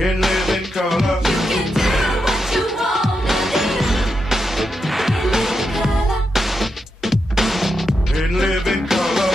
In living color. You can do what you want to do. In living color.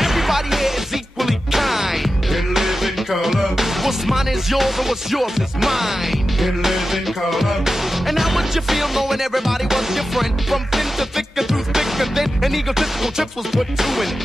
Everybody here is equally kind. In living color. What's mine is yours and what's yours is mine. In living color. And how would you feel knowing everybody was your friend? From thin to thick and through thick and thin, and egotistical trips was put to an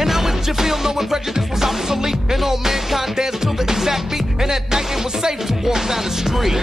And how would you feel knowing prejudice was obsolete and all mankind danced to the exact beat? And at night it was safe to walk down the street.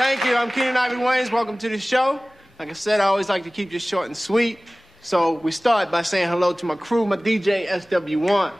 Thank you. I'm Keenen Ivory Wayans. Welcome to the show. Like I said, I always like to keep this short and sweet. So we start by saying hello to my crew, my DJ SW1.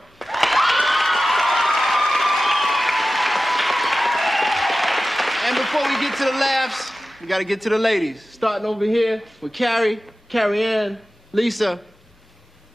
And before we get to the laughs, we got to get to the ladies. Starting over here with Carrie, Carrie Ann, Lisa,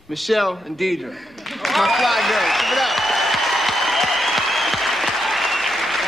Michelle, and Deidre. My fly girls. Give it up.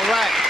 All right.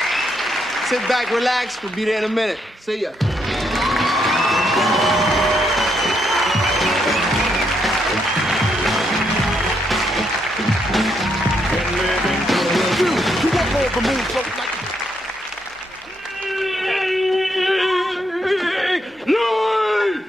Sit back, relax. We'll be there in a minute. See ya. Float like Louis!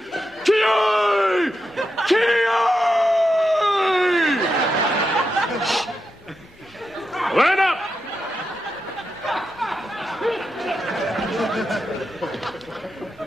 Ki! Line up!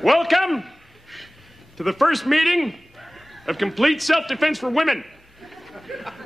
Welcome meeting of complete self defense for women.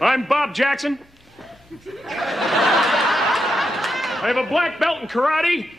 I'm Bob Jackson. I have a black belt in karate,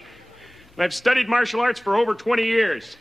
and I've studied martial arts for over 20 years.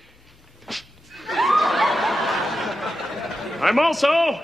I'm also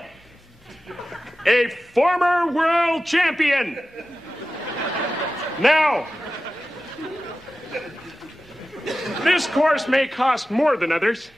a former world champion. Now, this course may cost more than others,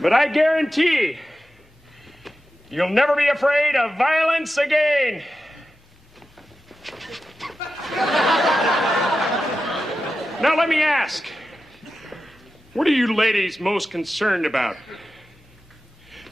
but I guarantee you'll never be afraid of violence again. Now, let me ask what are you ladies most concerned about?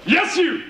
Yes, you!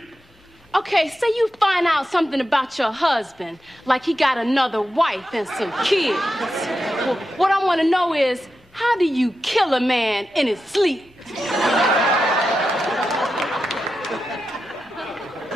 Okay, say you find out something about your husband, like he got another wife and some kids. Well, what I want to know is, how do you kill a man in his sleep?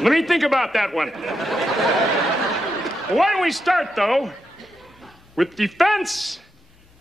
Let me think about that one. Why don't we start, though, with defense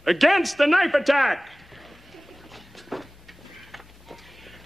against the knife attack?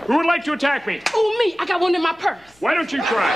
Who would like to attack me? Oh, me, I got one in my purse. Why don't you try?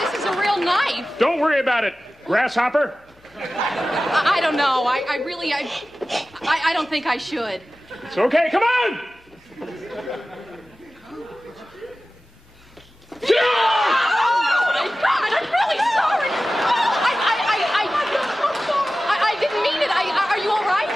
This is a real knife. Don't worry about it, grasshopper. I, I don't know. I, I really, I, I, I don't think I should. It's okay, come on! My God! I'm really sorry. I, I, I, I, I, I didn't mean it. Are you all right?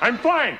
I'm fine.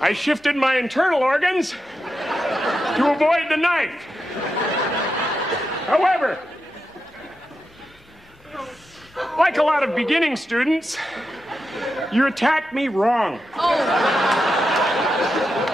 I shifted my internal organs to avoid the knife. However, like a lot of beginning students, you attacked me wrong. Oh,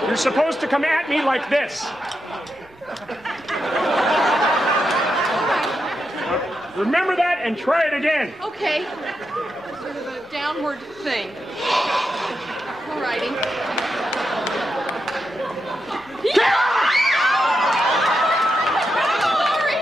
You're supposed to come at me like this. Remember that and try it again. okay. Sort of a downward thing. All righty. Sorry.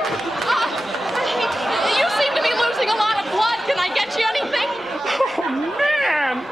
Uh, you seem to be losing a lot of blood. Can I get you anything? Oh, man!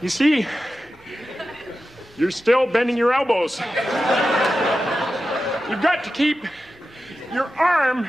You see, you're still bending your elbows. You've got to keep your arm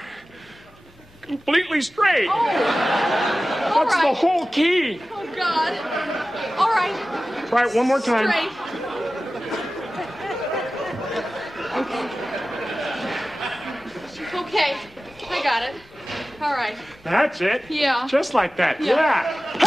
completely straight. Oh, all That's the whole key. Oh, God. All right. Try it one more time. Straight. Okay. I got it. All right. That's it. Yeah. Just like that. Yeah. yeah.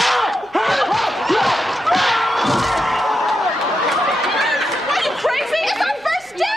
Are you crazy? It's our first day.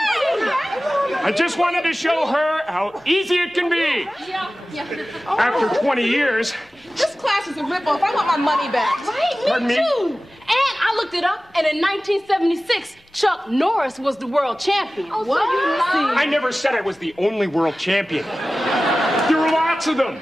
I just wanted to show her how easy it can be. Yeah. Yeah. Oh. After 20 years, This class is a ripoff. I want my money back. Right, me Pardon me? too. And I looked it up, and in 1976, Chuck Norris was the world champion. Oh, so you. I never said I was the only world champion. There were lots of them.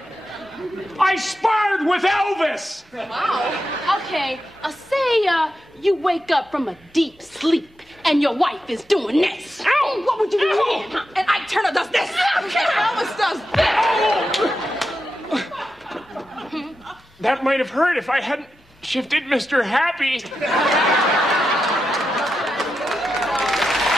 I sparred with Elvis. Wow. Okay, uh, say uh, you wake up from a deep sleep, and your wife is doing this. Ow! What would you do then? huh? And Ike Turner does this. Elvis does this. That might have hurt if I hadn't shifted Mr. Happy.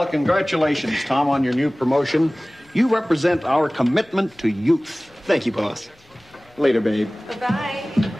Well, congratulations, Tom, on your new promotion. You represent our commitment to youth. Thank you, boss. Later, babe. Bye bye.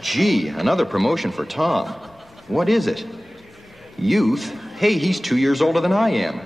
Gee, another promotion for Tom. What is it? Youth? Hey, he's two years older than I am.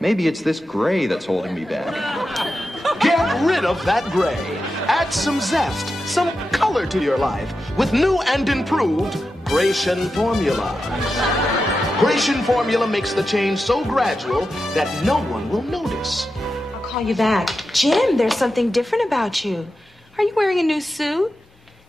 Maybe it's this gray that's holding me back. Get rid of that gray. Add some zest, some color to your life with new and improved Grecian Formula. Grecian Formula makes the change so gradual that no one will notice. I'll call you back. Jim, there's something different about you. Are you wearing a new suit?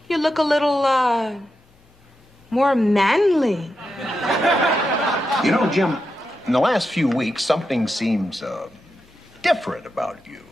You look a little, uh, more manly. You know, Jim, in the last few weeks, something seems uh, different about you.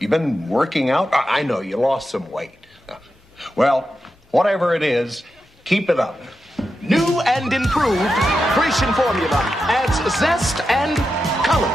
You've been working out. I, I know you lost some weight. Well, whatever it is, keep it up. New and improved Grecian Formula adds zest and color.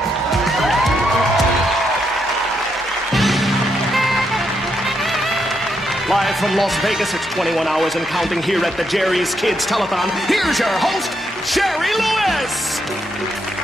Live from Las Vegas, it's 21 hours and counting here at the Jheri's Kids Telethon. Here's your host, Jerry Lewis.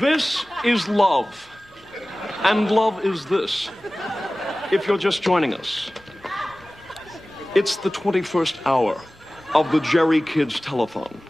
This is love. And love is this. If you're just joining us, it's the 21st hour of the Jheri Kids Telethon.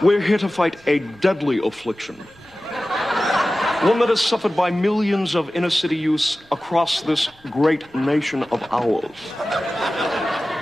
We're here to fight a deadly affliction. One that is suffered by millions of inner city youths across this great nation of ours.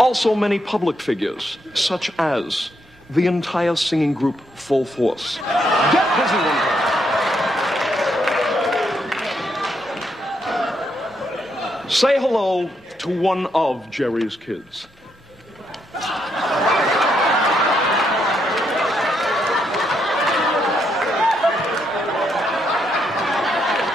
Also, many public figures, such as the entire singing group Full Force. Get busy one Say hello to one of Jheri's kids.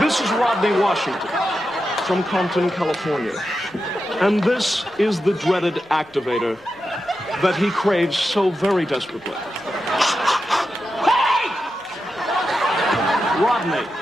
This is Rodney Washington from Compton, California. And this is the dreaded activator that he craves so very desperately. Hey! Rodney,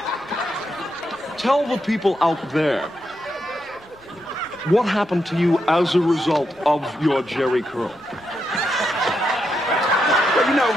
tell the people out there what happened to you as a result of your Jheri curl. Well, you know,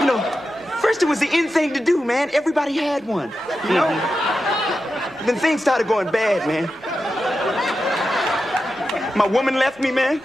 you know, first it was the in thing to do, man. Everybody had one, you know. Mm-hmm. Then things started going bad, man. My woman left me, man,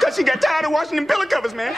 cause she got tired of washing them pillow covers, man.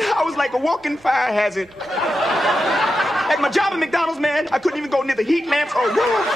Man, I was like a walking fire hazard. At my job at McDonald's, man, I couldn't even go near the heat lamps or roof.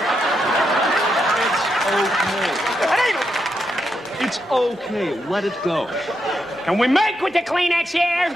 It's okay. It's okay. Let it go. Can we make with the Kleenex here?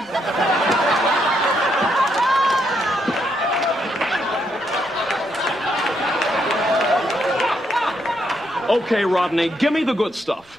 Okay, Rodney, give me the good stuff.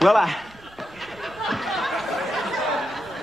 Well, I.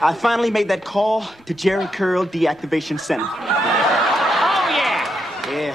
I finally made that call to Jheri Curl Deactivation Center. Oh, yeah. Yeah.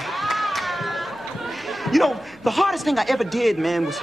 You know, the hardest thing I ever did, man, was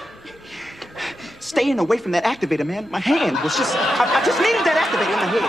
staying away from that activator, man. My hand was just. I, I just needed that activator in my head.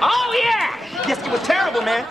Oh, yeah. Yes, it was terrible, man.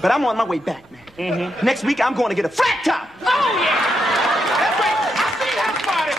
But I'm on my way back, man. Mm -hmm. Next week, I'm going to get a flat top. Oh, yeah. That's right. I see that party.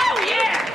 Oh, yeah.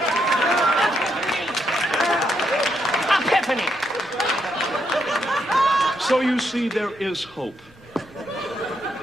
Epiphany. So you see, there is hope.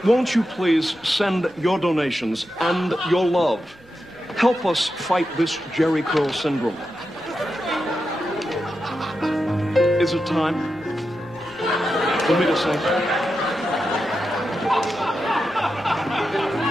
Won't you please send your donations and your love? Help us fight this Jheri Curl syndrome. Is it time for me to say?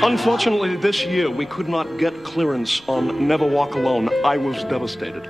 Unfortunately, this year we could not get clearance on Never Walk Alone. I was devastated.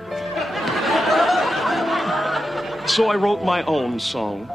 So I wrote my own song.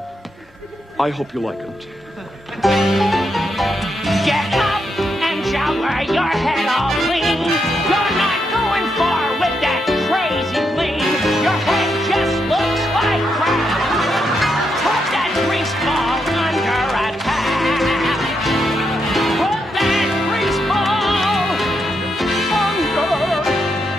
I hope you like it.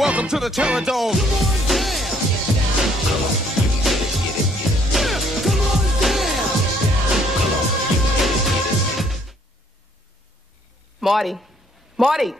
welcome to the Terror Dome. Marty, Marty,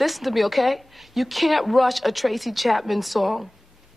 listen to me, okay? You can't rush a Tracy Chapman song,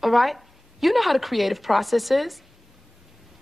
all right? You know how the creative process is.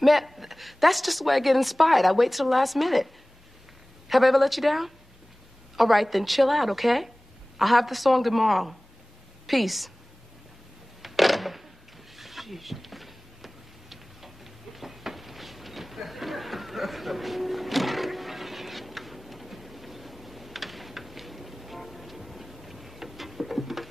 Man, that's just the way I get inspired. I wait till the last minute. Have I ever let you down? All right, then chill out, okay? I'll have the song tomorrow. Peace. Shut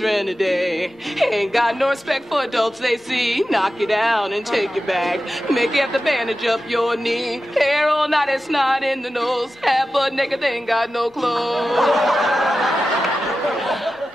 Children today ain't got no respect for adults they see. Knock you down and take you back. Make you have to bandage up your knee. Hair all night and snot in the nose. Half butt naked, they ain't got no clothes.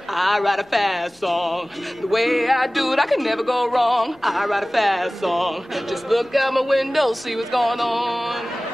I write a fast song. The way I do it, I can never go wrong. I write a fast song. Just look out my window, see what's going on.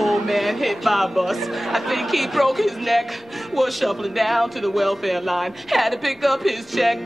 Old man hit by a bus. I think he broke his neck. Was shuffling down to the welfare line. Had to pick up his check.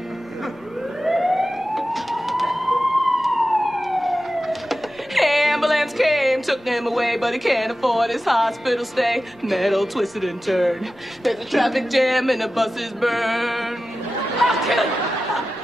Ambulance came, took him away, but he can't afford his hospital stay. Metal twisted and turned. There's a traffic jam and the buses burn. I'll kill you.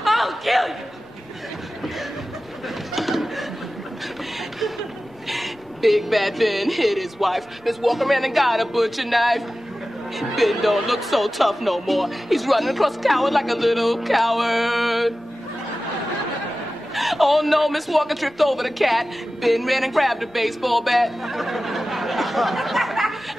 I'll kill you. Big bad Ben hit his wife. Miss walk around and got a butcher knife. Ben don't look so tough no more. He's running across tower like a little coward. Oh no, Miss Walker tripped over the cat. Ben ran and grabbed a baseball bat.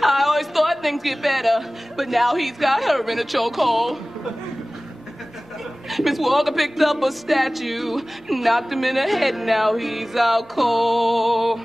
I always thought things get better, but now he's got her in a chokehold. Miss Walker picked up a statue, knocked him in the head, now he's out cold.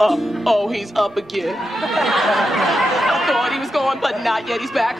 Up. Oh, he's up again. I thought he was going, but not yet. He's back.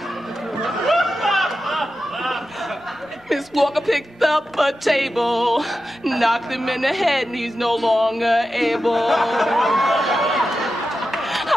Miss Walker picked up a table, knocked him in the head, and he's no longer able.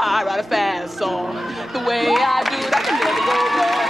I write a fast song. The way I do I can never go wrong.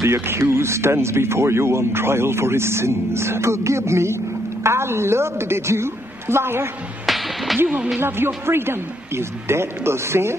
The accused stands before you on trial for his sins. Forgive me. I loved it, you liar. You only love your freedom. Is that a sin?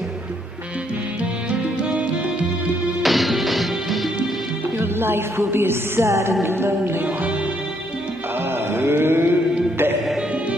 Your life will be a sad and lonely one. I heard that.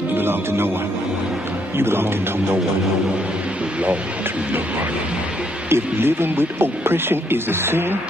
You belong to no one. You belong to no, no one. You belong to no one. If living with oppression is a sin,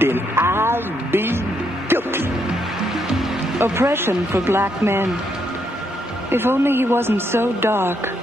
then I'll be guilty. Oppression for black men. If only he wasn't so dark.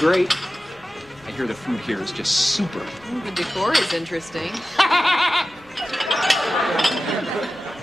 Great. I hear the food here is just super. The decor is interesting.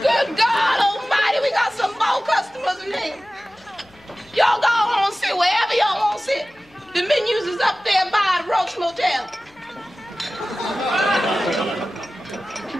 Good God Almighty, we got some more customers in here. Y'all go on sit wherever y'all want to sit. The menus is up there by the Roach Motel.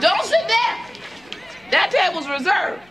Don't sit there. That table's reserved.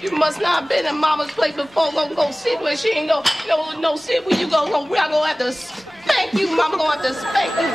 You must not have been in Mama's place before. Gonna go sit where she ain't go. No, no sit where you go. Gonna, I'm gonna have to spank you. Mama gonna have to spank you.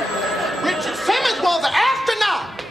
Richard Simmons was an astronaut.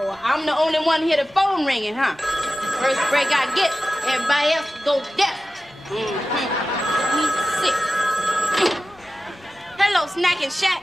Oh, I'm the only one here. The phone ringing, huh? First break I get, everybody else go deaf. Mm-hmm. We sit. Hello, Snacking Shack.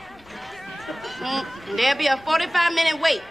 Mm, there'll be a 45 minute wait.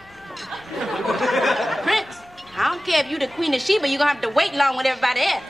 Prince, I don't care if you the Queen of Sheba, you're gonna have to wait long with everybody else.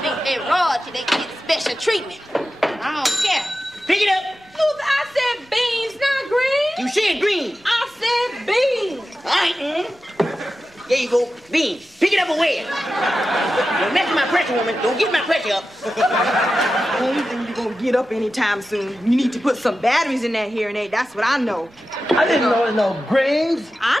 Think they royalty, they get special treatment. I don't care. Pick it up. Look, I said beans, not green. You said green. I said beans. All right, mm. There you go. Beans. Pick it up and wear it. Don't mess with my pressure, woman. Don't get my pressure up. I don't think you're gonna get up anytime soon. You need to put some batteries in that hearing aid. That's what I know. I didn't know it no greens. I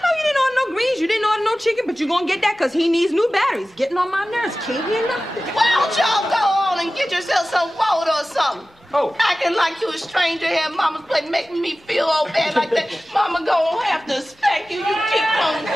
know you didn't order no greens. You didn't order no chicken, but you're gonna get that because he needs new batteries. Getting on my nerves. Can't hear nothing. Why don't y'all go on and get yourself some water or something? Oh. Acting like you a stranger here Mama's place, making me feel all bad like that. Mama gonna have to spank you. You keep on.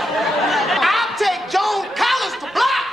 I'll take Joan Collins to block.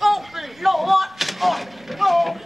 Oh, Lord. Oh, oh.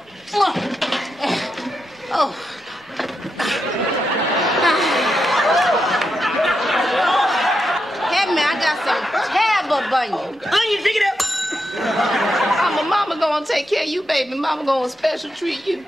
Oh. Hey, man, I got some terrible bunions. Onion, pick it up. Mama, Mama gonna take care of you, baby. Mama gonna special treat you.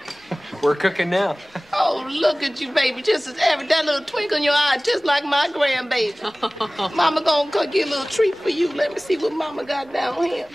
We're cooking now. Oh, look at you, baby. Just as ever, that little twinkle in your eye, just like my grandbaby. Mama gonna cook you a little treat for you. Let me see what Mama got down here.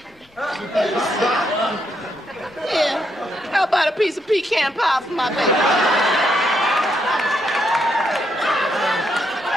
Yeah. How about a piece of pecan pie for my baby?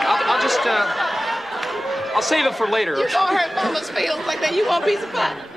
I'll, I'll just, uh, I'll save it for later. You gonna hurt Mama's feelings like that? You want a piece of pie?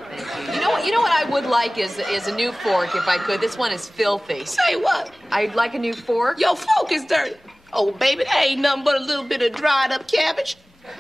You know what? You know what I would like is is a new fork if I could. This one is filthy. Say what? I'd like a new fork. Your fork is dirty. Oh, baby, that ain't nothing but a little bit of dried up cabbage.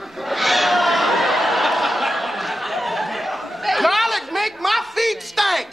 Garlic make my feet stink.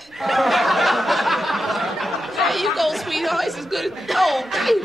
There you go, sweetheart. It's as good as. Oh, baby.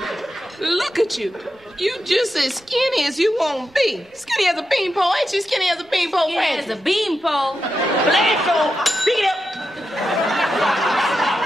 Look at you. You just as skinny as you want to be. Skinny as a beanpole. Ain't you skinny as a beanpole, Skinny Francis? as a beanpole. Bledsoe, pick it up.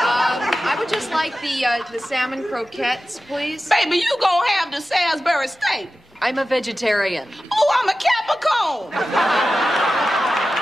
Um, I would just like the uh, the salmon croquettes, please. Baby, you gonna have the Salisbury steak. I'm a vegetarian. Oh, I'm a Capricorn.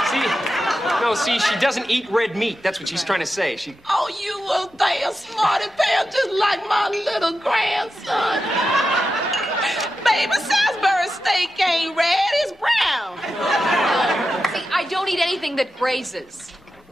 See, no, see, she doesn't eat red meat. That's what she's trying to say. She. Oh, you a damn smarty pants, just like my little grandson. Baby, Salisbury steak ain't red, it's brown. See, I don't eat anything that grazes.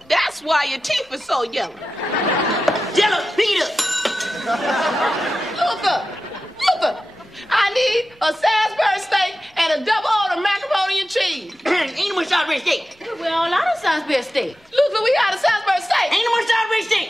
That's why your teeth are so yellow. Yellow Peter. Luther, Luther, I need a Salisbury steak and a double order macaroni and cheese. Ain't no more Salisbury steak. We all out of Salisbury steak. Look, we got a Salisbury steak. Ain't no more Salisbury steak.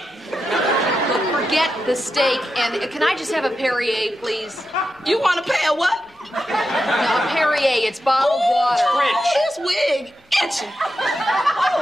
Look, forget the steak, and can I just have a Perrier, please? You want a pay a what? No, a Perrier. It's bottled Ooh, water. Oh, this wig itching. Oh,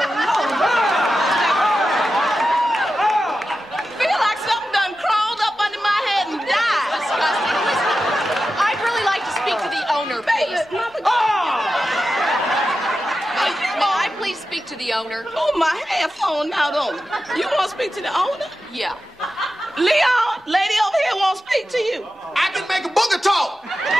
Feel like something done crawled up under my head and died. Disgusting. Listen, I'd really like to speak to the owner, please. May, may I please speak to the owner? Oh, my hair falling out on me. You want to speak to the owner? Yeah. Leon, lady over here won't speak to you. I can make a booger talk.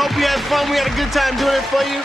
Hope you had fun. We had a good time doing it for you.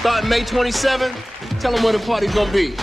Starting May 27th. Tell them where the party's gonna be.